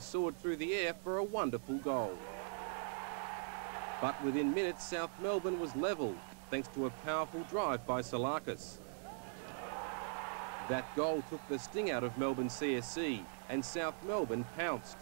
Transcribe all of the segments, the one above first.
soared through the air for a wonderful goal. But within minutes, South Melbourne was levelled thanks to a powerful drive by Tsolakis. That goal took the sting out of Melbourne CSC, and South Melbourne pounced.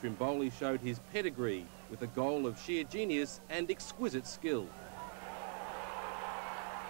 Trimboli showed his pedigree with a goal of sheer genius and exquisite skill.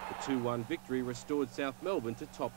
The 2-1 victory restored South Melbourne to top